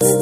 তুমি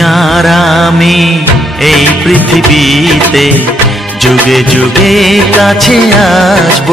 আর আমি এই পৃথিবীতে যুগে যুগে কাছে আসব।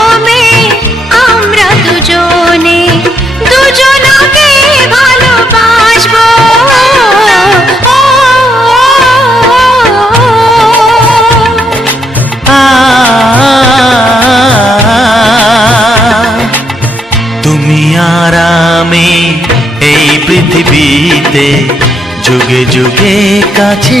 যুগে যুগে কাছে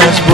আসব।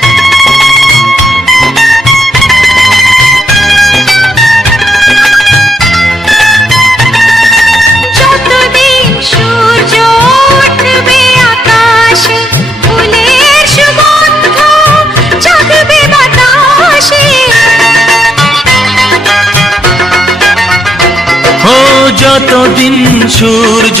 যতদিন সূর্য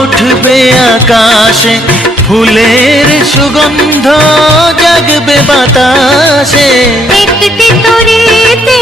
উঠবে আকাশে ফুলের সুগন্ধ জাগবে বাতাসে। একটি তরিতে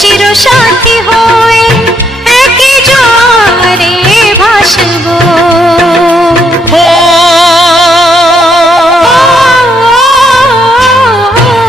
চিরসাথী হয়ে একই জোয়ারে ভাসবো।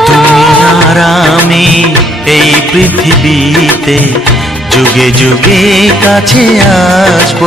তুমি আর আমি এই পৃথিবীতে যুগে যুগে কাছে আসব।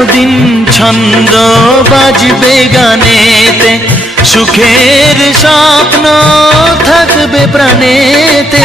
যতদিন ছন্দ বাজবে গানেতে সুখের স্বপ্ন থাকবে প্রাণেতে।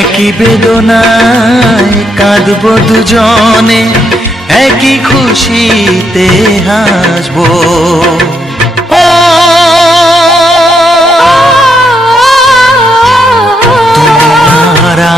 একই বেদনায় কাঁদবো দুজনে একই খুশিতে হাসবো।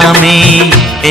আমি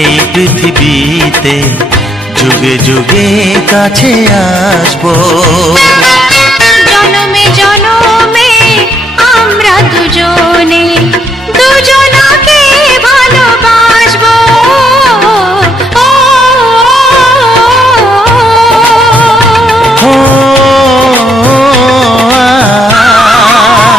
এই পৃথিবীতে যুগে যুগে কাছে আসব।